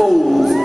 Oh.